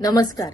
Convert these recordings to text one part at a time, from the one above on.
नमस्कार.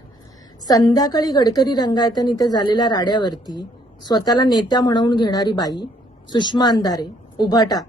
संध्याकाळी गडकरी रंगायतन इथे झालेल्या राड्यावरती स्वतःला नेत्या म्हणवून घेणारी बाई सुषमा अंधारे उभाटा.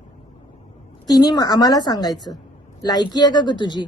तिने आम्हाला सांगायचं लायकी आहे का ग तुझी?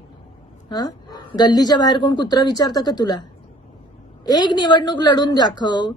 हा? गल्लीच्या बाहेर कोण कुत्र विचारतं का तुला? एक निवडणूक लढून दाखव.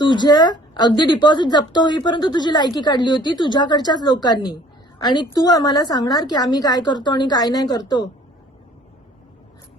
तुझे अगदी डिपॉझिट जप्त होईपर्यंत तुझी लायकी काढली होती तुझ्याकडच्याच लोकांनी. आणि तू आम्हाला सांगणार की आम्ही काय करतो आणि काय नाही करतो?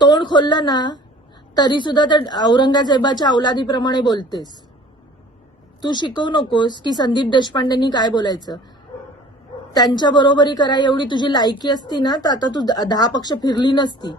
तोंड खोललं ना तरी सुद्धा त्या औरंगजेबाच्या औलादीप्रमाणे बोलतेस. तू शिकवू नकोस की संदीप देशपांडेंनी काय बोलायचं. त्यांच्या बरोबरी करा एवढी तुझी लायकी असती ना तर आता तू दहा पक्ष फिरली नसती.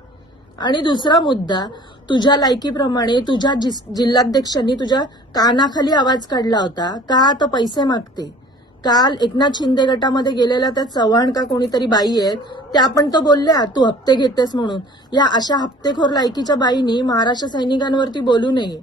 आणि दुसरा मुद्दा तुझ्या लायकीप्रमाणे तुझ्या जिस- जिल्हाध्यक्षांनी तुझ्या कानाखाली आवाज काढला होता का आता पैसे मागते? काल एकनाथ शिंदे गटामध्ये गेलेल्या त्या चव्हाण का कोणीतरी बाई आहेत त्या पण तर बोलल्या तू हप्ते घेतेस म्हणून. या अशा हप्तेखोर लायकीच्या बाईनी महाराष्ट्र सैनिकांवरती बोलू नये.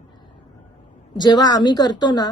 जेव्हा आम्ही करतो ना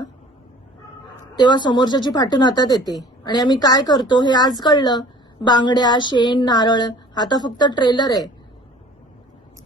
तेव्हा समोरच्याची फाटून हातात येते. आणि आम्ही काय करतो हे आज कळलं. बांगड्या शेण नारळ हा तर फक्त ट्रेलर आहे.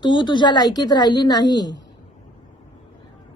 तू तुझ्या लायकीत राहिली नाही.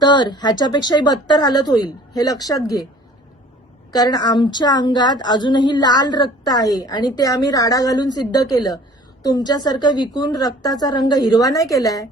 तर ह्याच्यापेक्षाही बत्तर हालत होईल हे लक्षात घे. कारण आमच्या अंगात अजूनही लाल रक्त आहे आणि ते आम्ही राडा घालून सिद्ध केलं. तुमच्यासारखं विकून रक्ताचा रंग हिरवा नाही केलाय?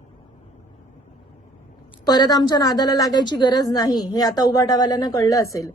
परत आमच्या नादाला लागायची गरज नाही हे आता उभाटावाल्यांना कळलं असेल.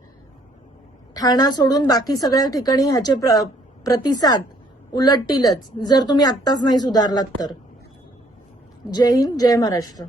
ठाणा सोडून बाकी सगळ्या ठिकाणी ह्याचे प्र- प्रतिसाद उलटतीलच जर तुम्ही आत्ताच नाही सुधारलात तर. जय हिंद जय महाराष्ट्र.